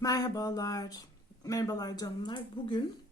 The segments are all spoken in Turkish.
Merhabalar. Merhabalar canımlar. Bugün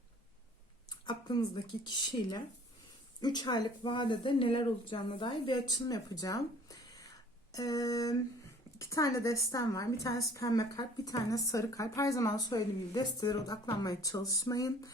aklınızdaki kişiyle 3 aylık vadede neler olacağına dair bir açılım yapacağım. Ee, iki tane destem var. Bir tanesi pembe kalp, bir tane sarı kalp. Her zaman söylediğim gibi destelere odaklanmaya çalışmayın.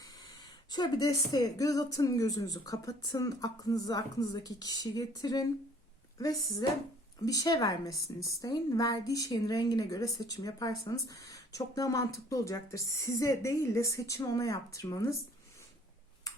Şöyle bir desteğe göz atın, gözünüzü kapatın, aklınıza aklınızdaki kişi getirin ve size bir şey vermesini isteyin. Verdiği şeyin rengine göre seçim yaparsanız çok daha mantıklı olacaktır. Size değil de seçim ona yaptırmanız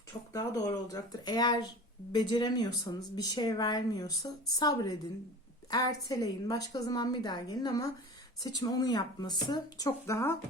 çok daha doğru olacaktır. Eğer beceremiyorsanız, bir şey vermiyorsa sabredin, erteleyin, başka zaman bir daha gelin ama seçimi onun yapması çok daha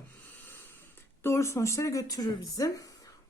doğru sonuçlara götürür bizi.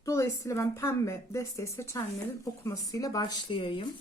Dolayısıyla ben pembe desteği seçenlerin okumasıyla başlayayım.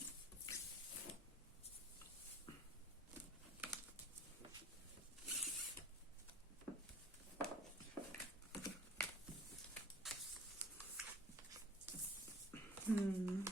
Hmm.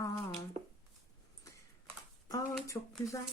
Aa. Aa çok güzel.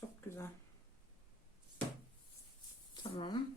Çok güzel. Tamam.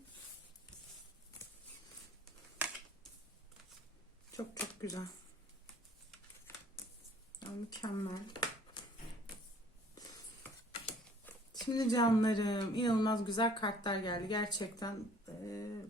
Çok çok güzel. Ya, mükemmel. Şimdi canlarım inanılmaz güzel kartlar geldi. Gerçekten eee,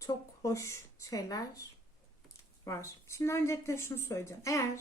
çok hoş şeyler var. Şimdi öncelikle şunu söyleyeceğim. Eğer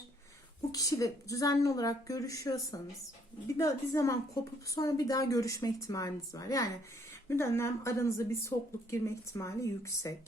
bu kişiyle düzenli olarak görüşüyorsanız bir, daha, bir zaman kopup sonra bir daha görüşme ihtimaliniz var. Yani bir dönem aranıza bir soğukluk girme ihtimali yüksek.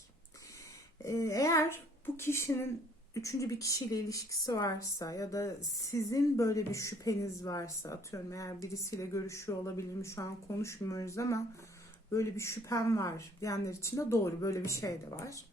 Ee, eğer bu kişinin üçüncü bir kişiyle ilişkisi varsa ya da sizin böyle bir şüpheniz varsa atıyorum eğer birisiyle görüşüyor olabilir mi şu an konuşmuyoruz ama böyle bir şüphem var diyenler için de doğru böyle bir şey de var.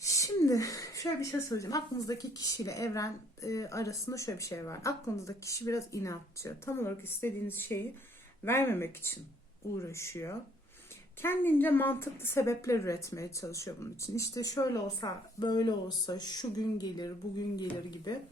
Şimdi şöyle bir şey söyleyeceğim. Aklınızdaki kişiyle evren e, arasında şöyle bir şey var. Aklınızdaki kişi biraz inatçı. Tam olarak istediğiniz şeyi vermemek için uğraşıyor. Kendince mantıklı sebepler üretmeye çalışıyor bunun için. İşte şöyle olsa, böyle olsa, şu gün gelir, bugün gelir gibi.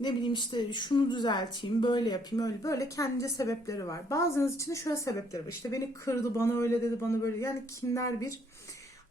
Ne bileyim işte şunu düzelteyim, böyle yapayım, öyle böyle kendince sebepleri var. Bazınız için de şöyle sebepleri var. İşte beni kırdı, bana öyle dedi, bana böyle. Yani kinler bir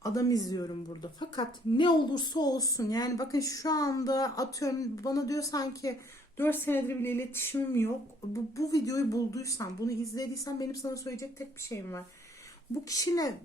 adam izliyorum burada. Fakat ne olursa olsun yani bakın şu anda atıyorum bana diyor sanki 4 senedir bile iletişimim yok. Bu, bu videoyu bulduysan, bunu izlediysen benim sana söyleyecek tek bir şeyim var. Bu kişiyle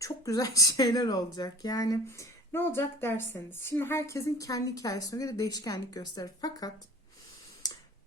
çok güzel şeyler olacak. Yani ne olacak derseniz. Şimdi herkesin kendi hikayesine göre değişkenlik gösterir. Fakat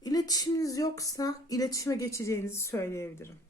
iletişiminiz yoksa iletişime geçeceğinizi söyleyebilirim.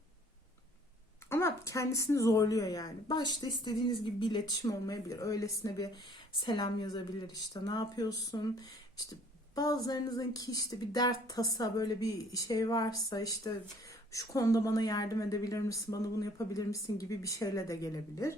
Ama kendisini zorluyor yani. Başta istediğiniz gibi bir iletişim olmayabilir. Öylesine bir selam yazabilir işte. Ne yapıyorsun? İşte bazılarınızınki işte bir dert tasa böyle bir şey varsa işte şu konuda bana yardım edebilir misin? Bana bunu yapabilir misin? gibi bir şeyle de gelebilir.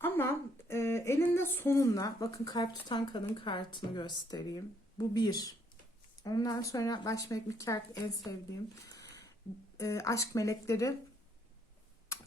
Ama e, elinde sonunda bakın kalp tutan kadın kartını göstereyim. Bu bir. Ondan sonra baş melek en sevdiğim. E, aşk melekleri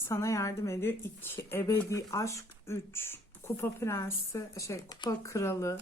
sana yardım ediyor. 2. Ebedi aşk 3. Kupa prensi, şey kupa kralı.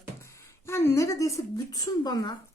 Yani neredeyse bütün bana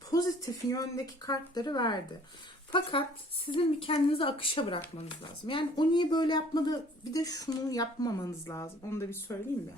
pozitif yöndeki kartları verdi. Fakat sizin bir kendinizi akışa bırakmanız lazım. Yani o niye böyle yapmadı bir de şunu yapmamanız lazım. Onu da bir söyleyeyim ya.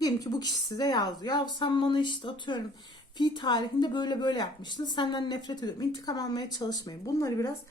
Diyelim ki bu kişi size yazdı. Ya sen bana işte atıyorum fi tarihinde böyle böyle yapmıştın. Senden nefret ediyorum. İntikam almaya çalışmayın. Bunları biraz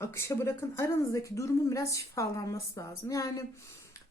akışa bırakın. Aranızdaki durumun biraz şifalanması lazım. Yani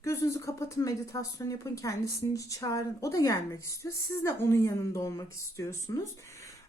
gözünüzü kapatın, meditasyon yapın, kendisini çağırın. O da gelmek istiyor. Siz de onun yanında olmak istiyorsunuz.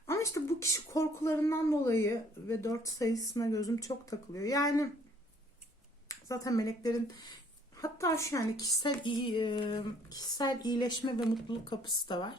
Ama işte bu kişi korkularından dolayı ve dört sayısına gözüm çok takılıyor. Yani zaten meleklerin hatta şu yani kişisel e, kişisel iyileşme ve mutluluk kapısı da var.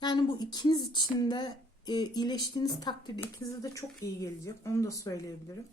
Yani bu ikiniz için de e, iyileştiğiniz takdirde ikinize de çok iyi gelecek. Onu da söyleyebilirim.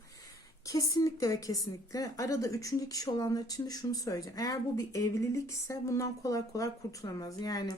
Kesinlikle ve kesinlikle arada üçüncü kişi olanlar için de şunu söyleyeceğim. Eğer bu bir evlilikse bundan kolay kolay kurtulamaz. Yani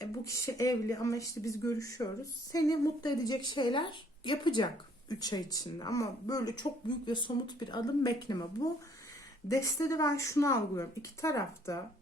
e, bu kişi evli ama işte biz görüşüyoruz. Seni mutlu edecek şeyler yapacak. 3 ay içinde ama böyle çok büyük ve somut bir adım bekleme. Bu destede ben şunu algılıyorum. İki tarafta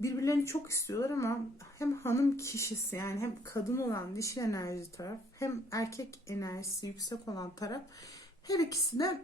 birbirlerini çok istiyorlar ama hem hanım kişisi yani hem kadın olan dişil enerji taraf hem erkek enerjisi yüksek olan taraf her ikisi de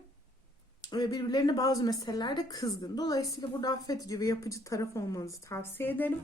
e, birbirlerine bazı meselelerde kızgın. Dolayısıyla burada affedici ve yapıcı taraf olmanızı tavsiye ederim.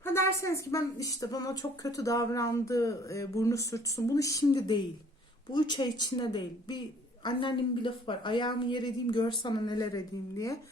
Ha derseniz ki ben işte bana çok kötü davrandı, e, burnu sürtsün. Bunu şimdi değil. Bu üç ay içinde değil. Bir anneannemin bir lafı var. Ayağımı yer edeyim gör sana neler edeyim diye.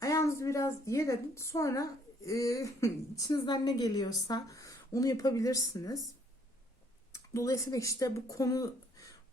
Ayağınızı biraz yer edin. Sonra e, içinizden ne geliyorsa onu yapabilirsiniz. Dolayısıyla işte bu konu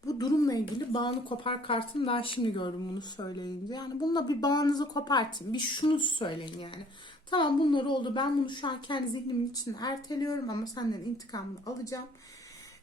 bu durumla ilgili bağını kopar kartını daha şimdi gördüm bunu söyleyince. Yani bununla bir bağınızı kopartın. Bir şunu söyleyin yani. Tamam bunlar oldu. Ben bunu şu an kendi zihnimin içinde erteliyorum ama senden intikamını alacağım.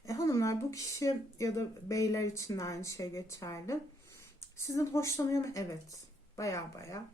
E, hanımlar bu kişi ya da beyler için de aynı şey geçerli. Sizin hoşlanıyor mu? Evet. Baya baya.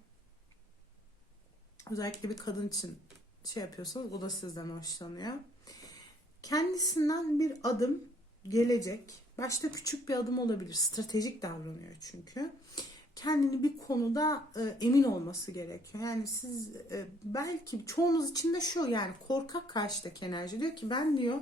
Özellikle bir kadın için şey yapıyorsanız o da sizden hoşlanıyor. Kendisinden bir adım gelecek. Başta küçük bir adım olabilir. Stratejik davranıyor çünkü. Kendini bir konuda e, emin olması gerekiyor. Yani siz e, belki çoğunuz için de şu yani korkak karşıdaki enerji diyor ki ben diyor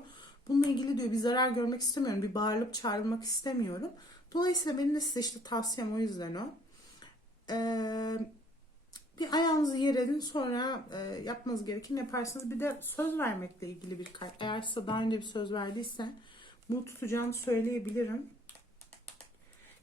bununla ilgili diyor bir zarar görmek istemiyorum. Bir bağırılıp çağrılmak istemiyorum. Dolayısıyla benim de size işte tavsiyem o yüzden o. Eee bir ayağınızı yer edin sonra e, yapmanız gerekeni yaparsınız. Bir de söz vermekle ilgili bir kart. Eğer size daha önce bir söz verdiyse bunu tutacağını söyleyebilirim.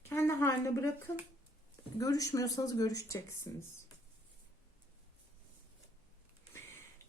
Kendi haline bırakın. Görüşmüyorsanız görüşeceksiniz.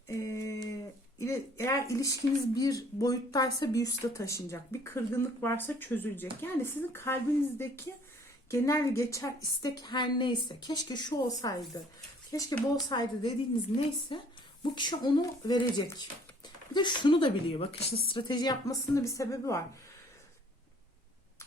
Ee, eğer ilişkiniz bir boyuttaysa bir üste taşınacak. Bir kırgınlık varsa çözülecek. Yani sizin kalbinizdeki genel geçer istek her neyse. Keşke şu olsaydı. Keşke bu olsaydı dediğiniz neyse bu kişi onu verecek. Bir de şunu da biliyor. Bak işte strateji yapmasının bir sebebi var.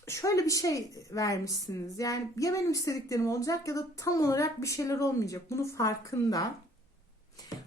Şöyle bir şey vermişsiniz. Yani ya benim istediklerim olacak ya da tam olarak bir şeyler olmayacak. Bunun farkında.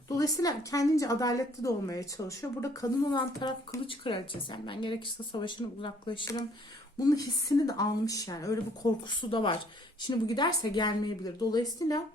Dolayısıyla kendince adaletli de olmaya çalışıyor. Burada kadın olan taraf kılıç kraliçesi. Yani ben gerekirse savaşını uzaklaşırım. Bunun hissini de almış yani. Öyle bir korkusu da var. Şimdi bu giderse gelmeyebilir. Dolayısıyla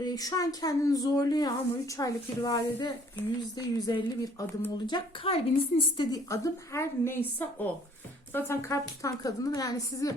e, şu an kendini zorluyor ama 3 aylık bir vadede %150 bir adım olacak. Kalbinizin istediği adım her neyse o. Zaten kalp tutan kadının yani sizi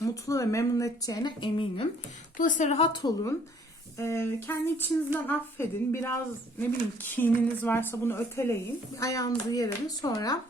mutlu ve memnun edeceğine eminim. Dolayısıyla rahat olun. Ee, kendi içinizden affedin. Biraz ne bileyim kininiz varsa bunu öteleyin. Ayağınızı yere. Sonra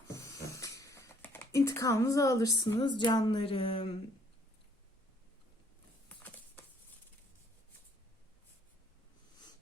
intikamınızı alırsınız canlarım.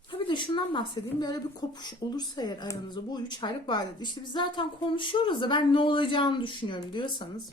Tabii de şundan bahsedeyim. Böyle bir kopuş olursa eğer aranızda bu 3 aylık vadede. işte biz zaten konuşuyoruz da ben ne olacağını düşünüyorum diyorsanız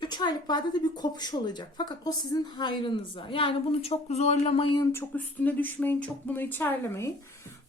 3 aylık vadede bir kopuş olacak. Fakat o sizin hayrınıza. Yani bunu çok zorlamayın, çok üstüne düşmeyin, çok bunu içerlemeyin.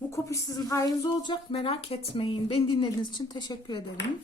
Bu kopuş sizin hayrınıza olacak. Merak etmeyin. Beni dinlediğiniz için teşekkür ederim.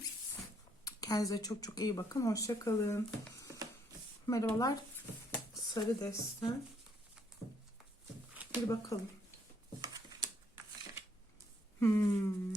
Kendinize çok çok iyi bakın. Hoşça kalın. Merhabalar. Sarı deste. Bir bakalım. Hmm.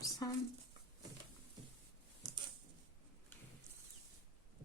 Sen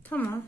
Tamam.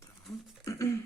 Tamam.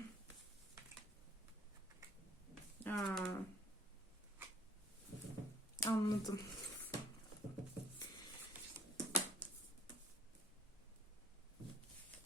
Aa. Anladım.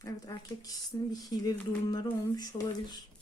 Evet erkek kişisinin bir hileli durumları olmuş olabilir.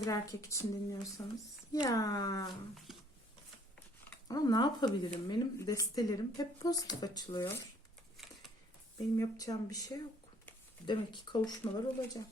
Bir erkek için dinliyorsanız. Ya. Ama ne yapabilirim? Benim destelerim hep pozitif açılıyor. Benim yapacağım bir şey yok. Demek ki kavuşmalar olacak.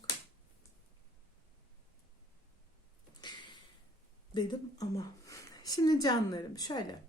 Dedim ama. Şimdi canlarım şöyle.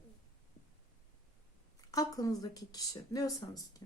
Aklınızdaki kişi diyorsanız ki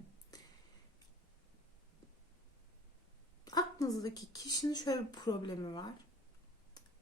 aklınızdaki kişinin şöyle bir problemi var.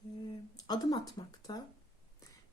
Ee, adım atmakta,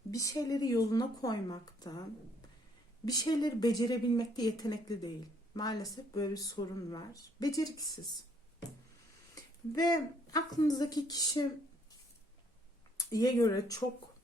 bir şeyleri yoluna koymakta, bir şeyleri becerebilmekte yetenekli değil. Maalesef böyle bir sorun var. Beceriksiz. Ve aklınızdaki kişiye göre çok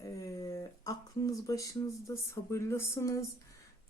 Ee, aklınız başınızda, sabırlısınız,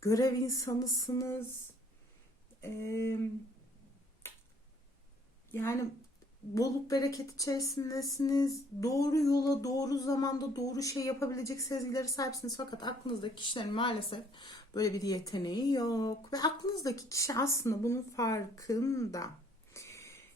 görev insanısınız. Ee, yani bolluk bereket içerisindesiniz. Doğru yola, doğru zamanda doğru şey yapabilecek sezgilere sahipsiniz. Fakat aklınızdaki kişilerin maalesef böyle bir yeteneği yok. Ve aklınızdaki kişi aslında bunun farkında.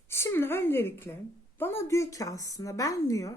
Şimdi öncelikle bana diyor ki aslında ben diyor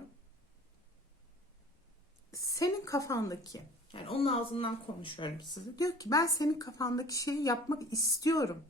senin kafandaki yani onun ağzından konuşuyorum size. Diyor ki ben senin kafandaki şeyi yapmak istiyorum.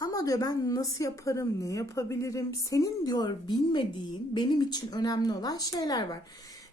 Ama diyor ben nasıl yaparım, ne yapabilirim? Senin diyor bilmediğin, benim için önemli olan şeyler var.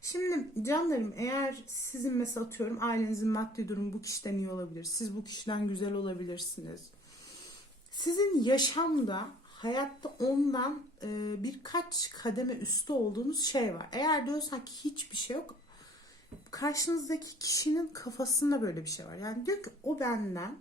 Şimdi canlarım eğer sizin mesela atıyorum ailenizin maddi durumu bu kişiden iyi olabilir. Siz bu kişiden güzel olabilirsiniz. Sizin yaşamda hayatta ondan e, birkaç kademe üstü olduğunuz şey var. Eğer diyorsan ki hiçbir şey yok karşınızdaki kişinin kafasında böyle bir şey var. Yani diyor ki o benden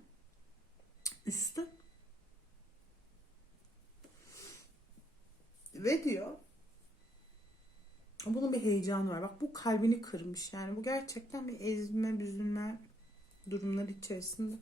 üstün ve diyor bunun bir heyecanı var. Bak bu kalbini kırmış. Yani bu gerçekten bir ezme, büzülme durumları içerisinde.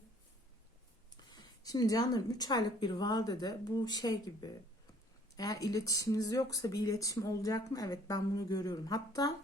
Şimdi canlarım 3 aylık bir vadede bu şey gibi eğer iletişiminiz yoksa bir iletişim olacak mı? Evet ben bunu görüyorum. Hatta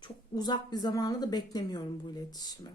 çok uzak bir zamanda da beklemiyorum bu iletişimi.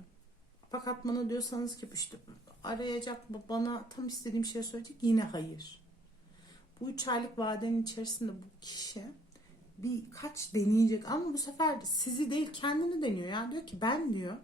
Fakat bana diyorsanız ki işte arayacak bana tam istediğim şey söyleyecek yine hayır. Bu üç aylık vadenin içerisinde bu kişi birkaç deneyecek ama bu sefer sizi değil kendini deniyor. Yani diyor ki ben diyor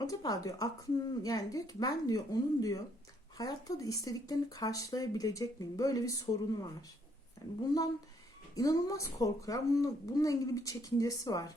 acaba diyor aklın yani diyor ki ben diyor onun diyor hayatta da istediklerini karşılayabilecek miyim? Böyle bir sorunu var. Yani bundan inanılmaz korkuyor. Bununla, bununla ilgili bir çekincesi var.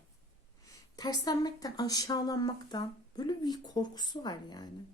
Terslenmekten, aşağılanmaktan böyle bir korkusu var yani.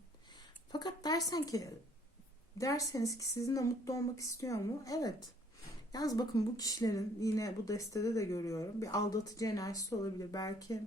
Fakat dersen ki derseniz ki sizinle mutlu olmak istiyor mu? Evet. Yalnız bakın bu kişilerin yine bu destede de görüyorum. Bir aldatıcı enerjisi olabilir. Belki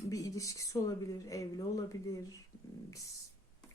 bir ilişkisi olabilir, evli olabilir,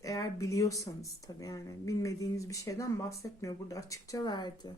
eğer biliyorsanız tabii yani bilmediğiniz bir şeyden bahsetmiyor. Burada açıkça verdi.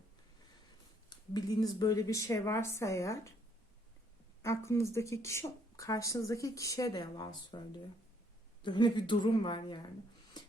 Bildiğiniz böyle bir şey varsa eğer aklınızdaki kişi karşınızdaki kişiye de yalan söylüyor. Böyle bir durum var yani.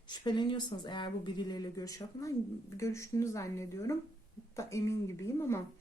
Şüpheleniyorsanız eğer bu birileriyle görüşüyor falan görüştüğünü zannediyorum. Da emin gibiyim ama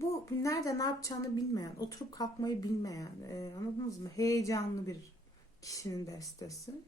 bu nerede ne yapacağını bilmeyen, oturup kalkmayı bilmeyen, e, anladınız mı? Heyecanlı bir kişinin destesi.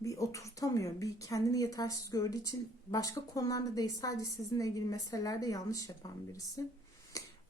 Bir oturtamıyor. Bir kendini yetersiz gördüğü için başka konularda değil sadece sizinle ilgili meselelerde yanlış yapan birisi.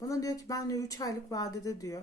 Bana diyor ki ben de 3 aylık vadede diyor.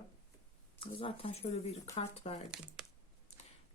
Zaten şöyle bir kart verdim.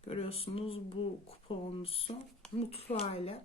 Görüyorsunuz bu kuponusu. Mutlu aile.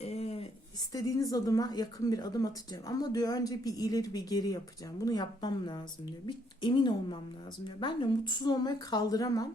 Ee, istediğiniz adıma yakın bir adım atacağım. Ama diyor önce bir ileri bir geri yapacağım. Bunu yapmam lazım diyor. Bir emin olmam lazım diyor. Ben de mutsuz olmayı kaldıramam.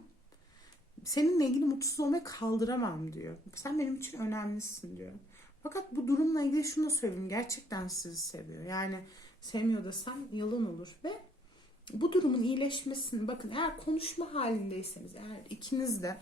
Seninle ilgili mutsuz olmayı kaldıramam diyor. Sen benim için önemlisin diyor. Fakat bu durumla ilgili şunu söyleyeyim. Gerçekten sizi seviyor. Yani sevmiyor desem yalan olur. Ve bu durumun iyileşmesini bakın eğer konuşma halindeyseniz eğer ikiniz de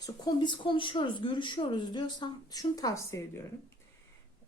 işte biz konuşuyoruz, görüşüyoruz diyorsam şunu tavsiye ediyorum.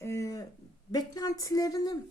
E, beklentilerini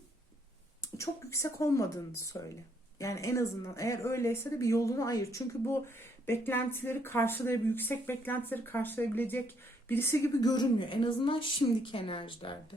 çok yüksek olmadığını söyle. Yani en azından eğer öyleyse de bir yolunu ayır. Çünkü bu beklentileri karşılayabilecek, yüksek beklentileri karşılayabilecek birisi gibi görünmüyor. En azından şimdiki enerjilerde.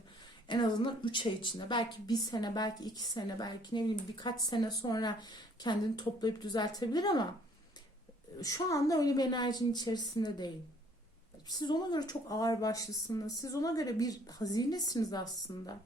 En azından 3 ay içinde. Belki bir sene, belki iki sene, belki ne bileyim birkaç sene sonra kendini toplayıp düzeltebilir ama şu anda öyle bir enerjinin içerisinde değil. Siz ona göre çok ağır başlısınız. Siz ona göre bir hazinesiniz aslında.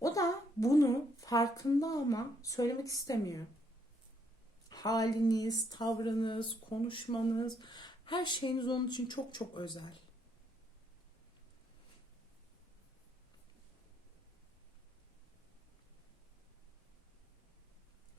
O da bunu farkında ama söylemek istemiyor. Haliniz, tavrınız, konuşmanız, her şeyiniz onun için çok çok özel.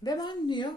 Ve ben diyor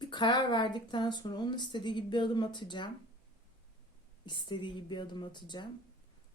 bir karar verdikten sonra onun istediği gibi bir adım atacağım. İstediği gibi bir adım atacağım.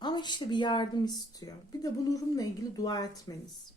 Ama işte bir yardım istiyor. Bir de bu durumla ilgili dua etmeniz.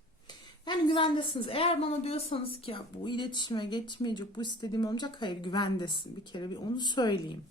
Yani güvendesiniz. Eğer bana diyorsanız ki ya bu iletişime geçmeyecek, bu istediğim olacak. Hayır güvendesin. Bir kere bir onu söyleyeyim.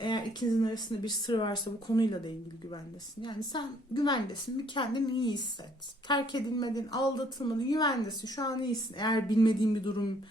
Eğer ikinizin arasında bir sır varsa bu konuyla da ilgili güvendesin. Yani sen güvendesin, bir kendini iyi hisset. Terk edilmedin, aldatılmadın, güvendesin. Şu an iyisin. Eğer bilmediğin bir durum,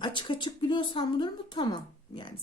açık açık biliyorsan bu durumu tamam. Yani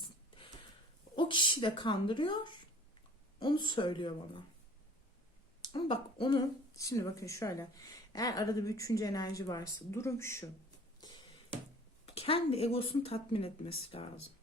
o kişi de kandırıyor. Onu söylüyor bana. Ama bak onu şimdi bakın şöyle. Eğer arada bir üçüncü enerji varsa durum şu. Kendi egosunu tatmin etmesi lazım.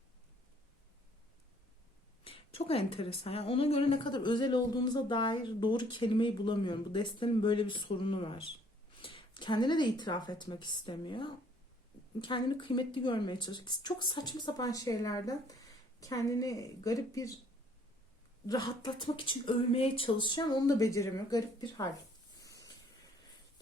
Çok enteresan. Yani ona göre ne kadar özel olduğunuza dair doğru kelimeyi bulamıyorum. Bu destenin böyle bir sorunu var. Kendine de itiraf etmek istemiyor. Kendini kıymetli görmeye çalışıyor. Çok saçma sapan şeylerden kendini garip bir rahatlatmak için övmeye çalışıyor ama onu da beceremiyor. Garip bir hal.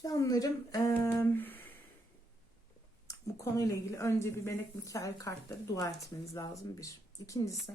Canlarım eee, bu konuyla ilgili önce bir melek Mikail kartları dua etmeniz lazım bir. İkincisi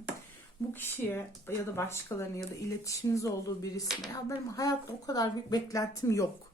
bu kişiye ya da başkalarına ya da iletişiminiz olduğu birisine ya benim hayatta o kadar büyük beklentim yok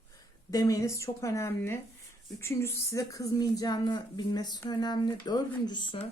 demeniz çok önemli. Üçüncüsü size kızmayacağını bilmesi önemli. Dördüncüsü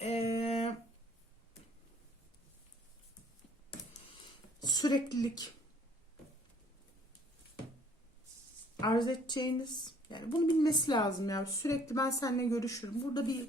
eee süreklilik arz edeceğiniz yani bunu bilmesi lazım ya sürekli ben seninle görüşürüm burada bir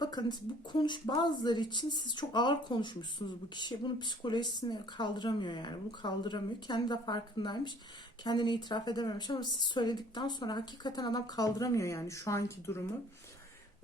bakın bu konuş bazıları için siz çok ağır konuşmuşsunuz bu kişiye bunu psikolojisini kaldıramıyor yani bunu kaldıramıyor. Kendi de farkındaymış kendine itiraf edememiş ama siz söyledikten sonra hakikaten adam kaldıramıyor yani şu anki durumu.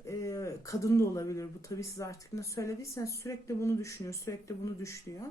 Ee, kadın da olabilir bu tabii siz artık ne söylediyseniz sürekli bunu düşünüyor sürekli bunu düşünüyor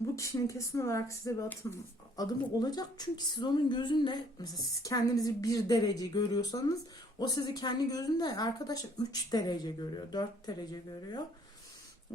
bu kişinin kesin olarak size bir atım, adımı olacak. Çünkü siz onun gözünde mesela siz kendinizi bir derece görüyorsanız o sizi kendi gözünde arkadaşlar 3 derece görüyor. 4 derece görüyor.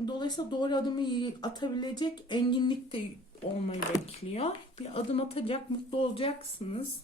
Dolayısıyla doğru adımı atabilecek enginlikte olmayı bekliyor. Bir adım atacak, mutlu olacaksınız.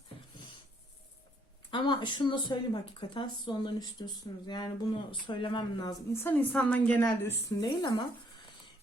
Ama şunu da söyleyeyim hakikaten siz ondan üstünsünüz. Yani bunu söylemem lazım. İnsan insandan genelde üstün değil ama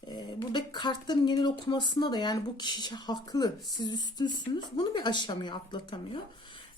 e, buradaki kartların genel okumasında da yani bu kişi haklı. Siz üstünsünüz. Bunu bir aşamıyor, atlatamıyor.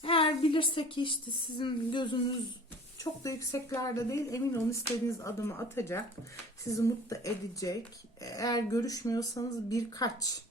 Eğer bilirse ki işte sizin gözünüz çok da yükseklerde değil emin olun istediğiniz adımı atacak. Sizi mutlu edecek. Eğer görüşmüyorsanız birkaç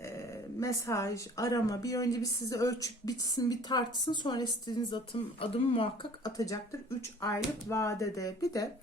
e, mesaj, arama bir önce bir sizi ölçüp bitsin bir tartsın sonra istediğiniz adım, adımı muhakkak atacaktır. 3 aylık vadede bir de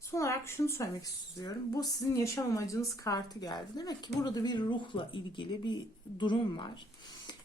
son olarak şunu söylemek istiyorum. Bu sizin yaşam amacınız kartı geldi. Demek ki burada bir ruhla ilgili bir durum var.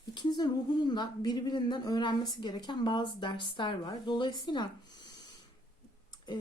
İkinizin ruhunun da birbirinden öğrenmesi gereken bazı dersler var. Dolayısıyla e,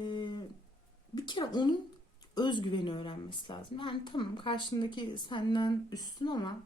bir kere onun özgüveni öğrenmesi lazım. Yani tamam karşındaki senden üstün ama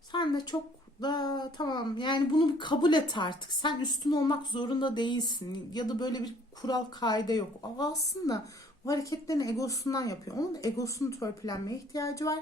sen de çok da tamam yani bunu bir kabul et artık. Sen üstün olmak zorunda değilsin. Ya da böyle bir kural kaide yok. O aslında bu hareketlerini egosundan yapıyor. Onun da egosunu törpülenmeye ihtiyacı var.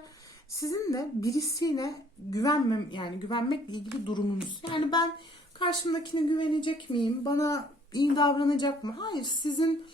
Sizin de birisiyle güvenmem yani güvenmekle ilgili durumunuz. Yani ben karşımdakine güvenecek miyim? Bana iyi davranacak mı? Hayır, sizin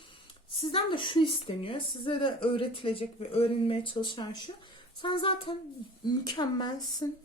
sizden de şu isteniyor. Size de öğretilecek ve öğrenmeye çalışan şu. Sen zaten mükemmelsin.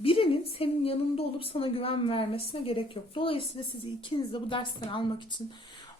Birinin senin yanında olup sana güven vermesine gerek yok. Dolayısıyla siz ikiniz de bu dersleri almak için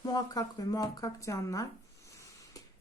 muhakkak ve muhakkak canlar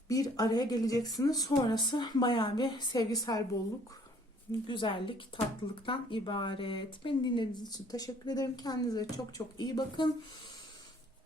bir araya geleceksiniz. Sonrası bayağı bir sevgisel bolluk, güzellik, tatlılıktan ibaret. Beni dinlediğiniz için teşekkür ederim. Kendinize çok çok iyi bakın.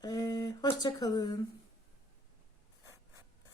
Ee, hoşça kalın.